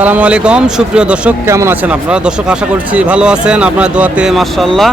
আসসালামু আলাইকুম। সুপ্রিয় দর্শক, কেমন আছেন আপনারা? দর্শক, আশা করছি ভালো আছেন। আপনার দোয়াতে মার্শাল্লাহ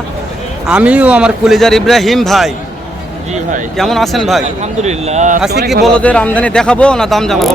আমিও আমার কুলিজার ইব্রাহিম ভাই। জি ভাই। কেমন আছেন ভাই? আলহামদুলিল্লাহ আজকে কি বলদের আমদানি দেখাবো না দাম জানাব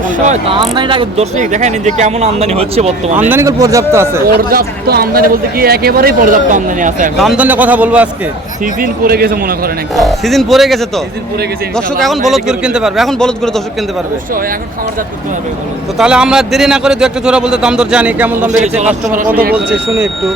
আমদানিটা আগে দর্শক দেখায়নি যে কেমন আমদানি হচ্ছে বর্তমানে। আমদানি পর্যাপ্ত আছে? পর্যাপ্ত আমদানি বলতে কি একেবারেই পর্যাপ্ত আমদানি আছে দাম কথা বলব আজকে। সিজন পড়ে গেছে মনে করেন সিজন পড়ে গেছে তো? সিজন পড়ে গেছে দর্শক এখন বলদ করে কিনতে পারবে এখন বলদ করে দর্শক কিনতে পারবে। এখন খামার জাত করতে বলুন তো তাহলে আমরা দেরি না করে দু একটা জোড়া বলতে দাম দর জানি কেমন দাম চলো, কাস্টমার কত বলছে। শুনি একটু।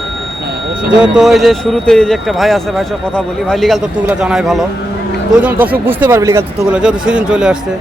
হ্যাঁ, যেহেতু ওই যে শুরুতে এই যে একটা ভাই আছে ভাই সাথে কথা বলি ভাই লিগাল তথ্যগুলো জানাই ভালো। ওই জন্য দর্শক বুঝতে পারবে লিগাল তথ্যগুলো যেহেতু সিজন চলে আসছে।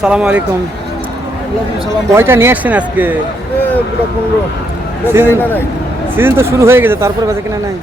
সালাম আলাইকুম। কয়টা নিয়ে আসছেন আজকে? সিজন সিজন তো শুরু হয়ে গেছে তারপরে বাজে কিনা নাই।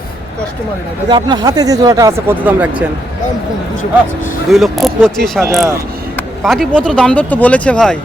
আপনার হাতে যে জোড়াটা আছে কত দাম রাখছেন? দুই লক্ষ পঁচিশ হাজার। পাটিপত্র দাম দর তো বলেছে ভাই।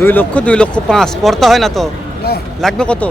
দুই লক্ষ দুই লক্ষ পাঁচ। পড়তা হয় না তো? লাগবে কত?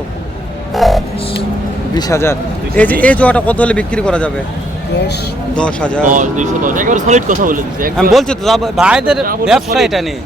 বিশ হাজার। এই যে এই জোয়াটা কত হলে বিক্রি করা যাবে? দশ হাজার। দশ, দশ, solid কথা বলে আমি বলছি তো ভাইদের ব্যবসা এটা নেই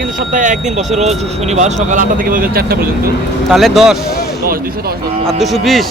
কিন্তু সপ্তাহে একদিন বসে রোজ শনিবার সকাল আটটা থেকে বিকেল চারটা পর্যন্ত। তাহলে দশ। দশ দশ দশ। আর দুশো বিশ।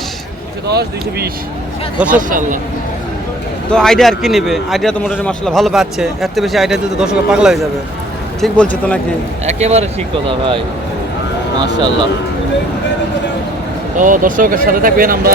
দশ বিশ। দর্শক তো আইডিয়া আর কি নেবে? আইডিয়া তো মোটামুটি মাসাল্লাহ ভালো পাচ্ছে। থেকে বেশি আইডিয়া দিতে দর্শক পাগলা হয়ে যাবে। ঠিক বলছি তো নাকি? একেবারে ঠিক কথা ভাই। মাশাআল্লাহ। তো দর্শকের সাথে থাকবেন আমরা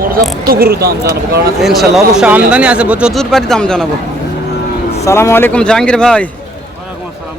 পর্যাপ্ত গুরু দাম জানাব কারণ ইনশাল্লাহ অবশ্যই আমদানি আছে চতুর দাম জানাব। সালাম আলাইকুম জাহাঙ্গীর ভাই।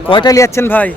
কয়টা লিয়াচ্ছেন ভাই?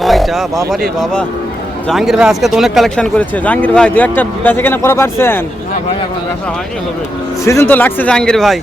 নয়টা বাবারি বাবা। জাহাঙ্গীর ভাই আজকে তো অনেক কালেকশন করেছে। জাহাঙ্গীর ভাই দু একটা বেচে কেনা করে পারছেন? সিজন তো লাগছে জাহাঙ্গীর ভাই।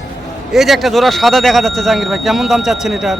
এই যে একটা জোড়া সাদা দেখা যাচ্ছে জাহাঙ্গীর ভাই কেমন দাম চাচ্ছেন এটার?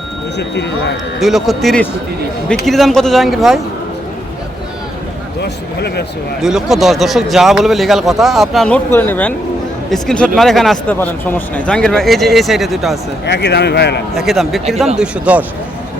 দুই লক্ষ তিরিশ। বিক্রির দাম কত জাহাঙ্গীর ভাই? দুই লক্ষ দশ দর্শক যা বলবে লিগাল কথা আপনারা নোট করে নেবেন স্ক্রিনশট মারে এখানে আসতে পারেন সমস্যা নেই। জাহাঙ্গীর ভাই এই যে এই সাইডে দুটো আছে। একই দামে ভাই একই দাম বিক্রির দাম। দুইশো দশ।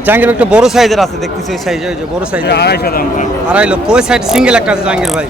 জাহাঙ্গীর একটু বড় সাইজের আছে দেখতেছি ওই সাইজে ওই যে বড় সাইজের আড়াইশো দাম আড়াই লক্ষ। ওই সাইড সিঙ্গেল একটা আছে জাহাঙ্গীর ভাই।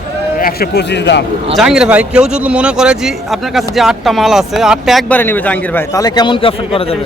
একশো পঁচিশ দাম। জাহাঙ্গীর ভাই কেউ যদি মনে করে যে আপনার কাছে যে আটটা মাল আছে আটটা একবারে নেবে জাহাঙ্গীর ভাই তাহলে কেমন কি অপশন করা যাবে?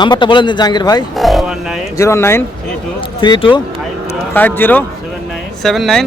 নাম্বারটা বলেন দিন জাহাঙ্গীর ভাই। Zero nine three two five zero seven nine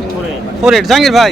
four eight Jahangir ভাই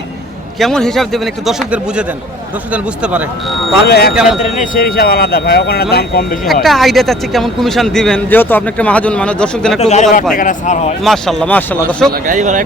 কেমন হিসাব দেবেন? একটু দর্শকদের বুঝে দেন। দর্শকদের বুঝতে পারে। তাহলে তাহলে এক কেমন? ট্রেনে সেই হিসাব আলাদা ভাই ওখানে দাম মানে কম বেশি হয়। একটা আইডিয়া চাচ্ছি কেমন কমিশন দিবেন? যেহেতু আপনি একটা মহাজন মানুষ দর্শকদের একটু উপকার ভাড়া পায়। হয়। মার্শাল্লাহ মার্শাল্লাহ দর্শক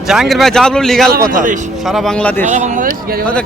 জাহাঙ্গীর ভাই যা বলল লিগাল কথা। সারা বাংলাদেশ। সারা বাংলাদেশ।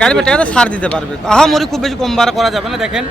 গাড়ি গাড়ি টাকাটা ছাড় দিতে পারবে। আহামরি খুব বেশি কম ভাড়া করা যাবে না। দেখেন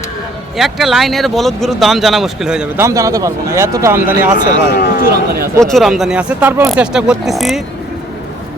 একটা লাইনের বলদ গরুর দাম জানা মুশকিল হয়ে যাবে। দাম জানাতে পারব না। এতটা আমদানি আছে ভাই। প্রচুর আমদানি আছে। প্রচুর আমদানি আছে। তারপর আমি চেষ্টা করতেছি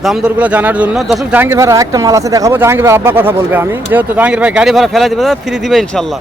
দাম দরগুলো জানার জন্য। দর্শক জাহাঙ্গীর ভাই একটা মাল আছে দেখাবো। জাহাঙ্গীর ভাই আব্বা কথা বলবে। আমি যেহেতু জাহাঙ্গীর ভাই গাড়ি ভাড়া ফেলা দিবে ফ্রি দিবে ইনশাল্লাহ।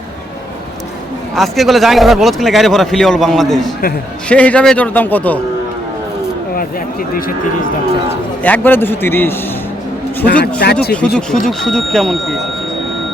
আজকে গেলে জাহাঙ্গীর ভাই কিনলে গাড়ি ভাড়া ফিলি হল বাংলাদেশ। সেই হিসাবে এটার দাম কত? একবারে দুশো তিরিশ। সুযোগ সুযোগ সুযোগ 230 সুযোগ সুযোগ কেমন কি?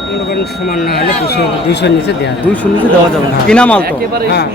মনে করেন সমান না হলে দুশো দুইশোর নিচে দেওয়া দুইশো নিচে দেওয়া যাবে না। কিনা মাল তো হ্যাঁ।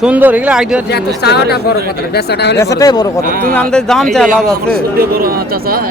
সুন্দর এগুলো আইডিয়া চাওয়াটা বড় কথা বেচাটা বেচাটাই বড় কথা। তুমি আমাদের দাম চাই লাভ আছে।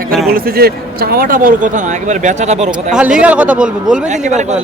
একবার বলেছে যে চাওয়াটা বড় কথা না একেবারে বেচাটা বড় কথা। হ্যাঁ লিগাল কথা বলবে বলবে যে লিগাল কথা।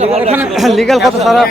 লিগাল কথা। সারা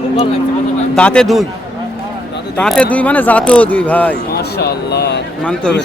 খুব ভালো লাগছে কথা ভাই। দাঁতে দুই। দাঁতে দুই। মানে জাতেও দুই ভাই। মাশাআল্লাহ। মানতে হবে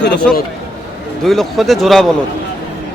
দুই লক্ষতে জোড়া বলদ।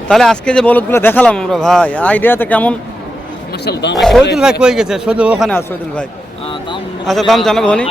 তাহলে আজকে যে বলদগুলো দেখালাম আমরা ভাই আইডিয়াতে কেমন শহীদুল ভাই কই গেছে? শহীদুল ওখানে আছে শহীদুল ভাই। আচ্ছা, দাম জানাব হনি?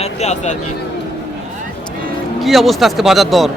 কি। অবস্থা আজকে বাজার দর?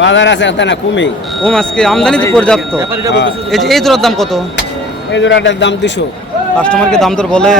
বাজার আছে তা না কমে। ওম আজকে আমদানি তো পর্যাপ্ত। এই যে এই জোড়ার দাম কত? এই জোড়াটার দাম দুশো। কাস্টমারকে দাম দর বলে?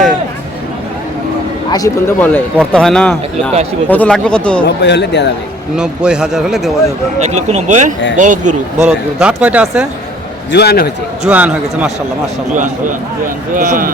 আশি পর্যন্ত বলে। করতে হয় না? কত লাগবে কত? নব্বই হলে দেওয়া যাবে। নব্বই হাজার হলে দেওয়া যাবে। এক লক্ষ নব্বই? হ্যাঁ। বলদ গরু। বলদ গরু। দাঁত কয়টা আছে? জোয়ান হয়েছে। জোয়ান হয়ে গেছে মার্শাল্লাহ মার্শাল্লাহ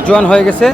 জোয়ান হয়ে গেছে।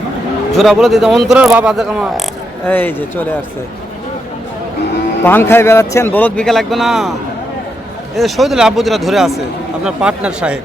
জোড়া বলে দিতে অন্তরের কামা এই যে চলে আসছে। পান খাই বেড়াচ্ছেন বলদ বিকে লাগবে না। এই যে শহীদুল আব্বুদিরা ধরে আছে আপনার পার্টনার সাহেব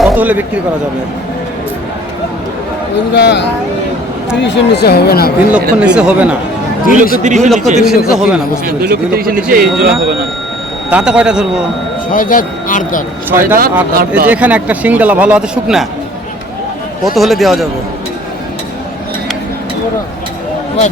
কত হলে বিক্রি করা যাবে? তিরিশের নিচে হবে না। তিন লক্ষ নিচে হবে না। দুই লক্ষ লক্ষ নিচে। তিরিশের নিচে হবে না বুঝতে। হবে দাঁতে কয়টা ধরবো? ছয় দাঁত আট দাঁত। ছয় দাঁত আট দাঁত। এই যে এখানে একটা সিংডালা ভালো আছে শুকনা? কত হলে দেওয়া যাবে?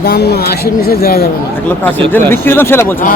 দাম আশির নিচে দেওয়া যাবে না। এক লক্ষ আশি যেন বিক্রির দাম সেটা বলছেন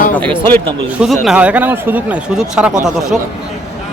সলিড দাম বলবেন সুযোগ না হয় এখানে সুযোগ নাই। সুযোগ ছাড়া কথা দর্শক।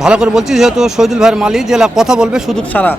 ভালো করে বলছি যেহেতু শহীদুল ভাইয়ের মালিক জেলা কথা বলবে সুযোগ ছাড়া।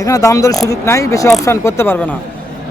এখানে দাম দরের সুযোগ নাই বেশি অপশান করতে পারবে না।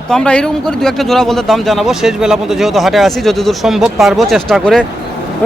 তো আমরা এরকম করে দু একটা জোড়া বলতে দাম জানাব। শেষ বেলা পর্যন্ত যেহেতু হাটে আসি যতদূর সম্ভব পারব চেষ্টা করে।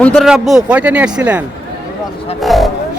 অন্তরের আব্বু কয়টা নিয়ে আসছিলেন?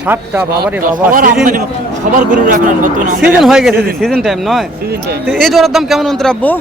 ষাটটা বাবারে বাবা সবার সিজন সবার গরু রাখলেন বর্তমানে সিজন হয়ে গেছে সিজন টাইম নয়। সিজন টাইম তো এই জোড়ার দাম কেমন অন্তর আব্বু?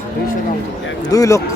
দুই লক্ষ।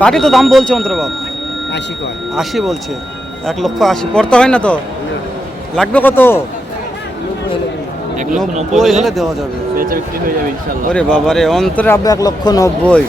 পার্টি তো দাম বলছে অন্তর্বাব আশি কয়। আশি বলছে। এক লক্ষ আশি। পড়তে হয় না তো? লাগবে কত? নব্বই হলে দেওয়া যাবে। হয়ে ওরে বাবারে অন্তরে আব্বে এক লক্ষ নব্বই।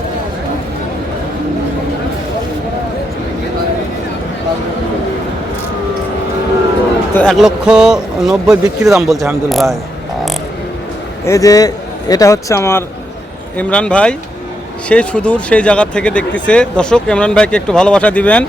তো এক লক্ষ নব্বই বিক্রির দাম বলছে হামিদুল ভাই। এই যে এটা হচ্ছে আমার ইমরান ভাই। সেই সুদূর সেই জায়গা থেকে দেখতেছে। দর্শক ইমরান ভাইকে একটু ভালোবাসা দিবেন।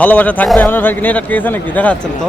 ভালোবাসা থাকবে ইমরান ভাইকে নিয়ে। এটা খেয়েছে নাকি? দেখা যাচ্ছে না তো।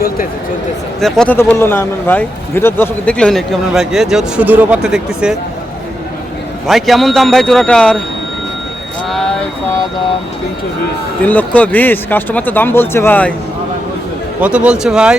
চলতেছে চলতেছে। তো কথা তো বলল না ইমরান ভাই। ভিডিওর দর্শক দেখলে হয়নি একটু ইমরান ভাইকে। যেহেতু সুদূর ওপারতে দেখতেছে। ভাই কেমন দাম ভাই জোড়াটার তিন লক্ষ বিশ। কাস্টমার তো দাম বলছে ভাই। কত বলছে ভাই?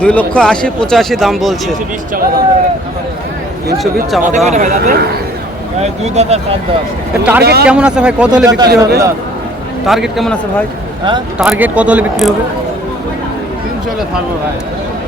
দুই লক্ষ আশি পঁচাশি দাম বলছে। তিনশো বিশ চাওয়া দাম। টার্গেট কেমন আছে ভাই? কত হলে বিক্রি হবে? টার্গেট কেমন আছে ভাই? হ্যাঁ? টার্গেট কত হলে বিক্রি হবে?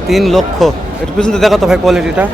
তিন লক্ষ। একটু পিছন দেখাতো ভাই কোয়ালিটিটা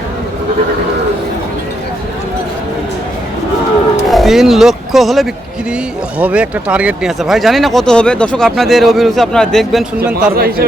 তিন লক্ষ হলে বিক্রি হবে একটা টার্গেট নিয়ে আছে। ভাই জানি না কত হবে। দর্শক আপনাদের অভিরুচি আপনারা দেখবেন শুনবেন আছে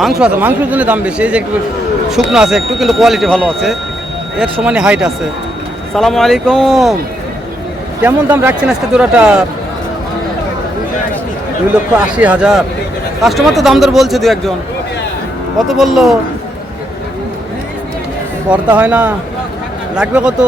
মাংস আছে মাংসের জন্য দাম বেশি। এই যে একটু শুকনো আছে একটু কিন্তু কোয়ালিটি ভালো আছে। এর সমানই হাইট আছে। সালাম আলাইকুম। কেমন দাম রাখছেন আজকে জোড়াটার দুই লক্ষ আশি হাজার। কাস্টমার তো দাম দর বলছে দু একজন। কত বলল? পর্দা হয় না। লাগবে কত?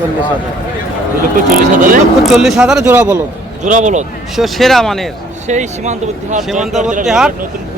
চল্লিশ হাজার। লক্ষ চল্লিশ হাজারে হাজার জোড়া বলো জোড়া বলদ। সেরা মানের। সেই সীমান্তবর্তী হাট সীমান্তবর্তী হাট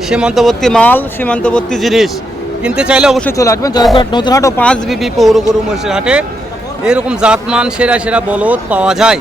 সীমান্তবর্তী মাল সীমান্তবর্তী জিনিস। কিনতে চাইলে অবশ্যই চলে আসবেন। জয়পুরহাট নতুন হাট ও পাঁচ বিবি পৌর গরু মহিষের হাটে। এরকম জাতমান সেরা সেরা বলদ পাওয়া যায়।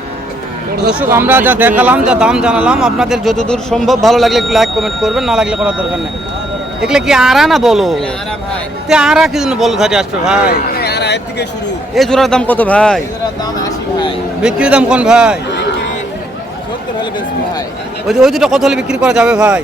দর্শক আমরা যা দেখালাম যা দাম জানালাম আপনাদের যতদূর সম্ভব ভালো লাগলে একটু লাইক কমেন্ট করবেন না লাগলে করার দরকার নেই। এগুলো কি আরা না বলো তে আরা কি জন্য বলো ধারে আসবে ভাই? এই জোড়ার দাম কত ভাই? বিক্রির দাম কোন ভাই? ওই ওই দুটো কত হলে বিক্রি করা যাবে ভাই?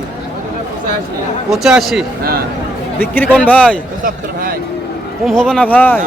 পঁচাশি। হ্যাঁ। বিক্রি কোন ভাই? কম হবে না ভাই?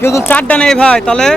কেউ তো চারটা নেই ভাই তাহলে?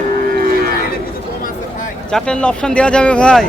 চারটা নিলে অপশন দেওয়া যাবে ভাই।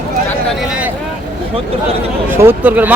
সত্তর করে দিব। সত্তর করে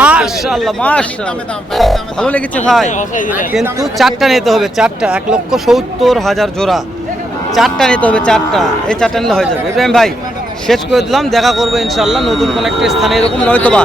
ভালো লেগেছে ভাই। কিন্তু চারটা নিতে হবে, চারটা। এক লক্ষ সত্তর হাজার জোড়া। চারটা নিতে হবে, চারটা। এই চারটা নিলে হয়ে যাবে। ইব্রাহিম ভাই, শেষ করে দিলাম। দেখা করব ইনশাল্লাহ নতুন কোনো একটা স্থানে, এরকম নয়তো বা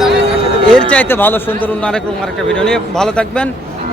এর চাইতে ভালো সুন্দর অন্য আরেক রকম আরেকটা ভিডিও নিয়ে। ভালো থাকবেন,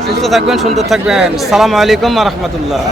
সুস্থ থাকবেন, সুন্দর থাকবেন। সালাম আলাইকুম রহমতুল্লাহ।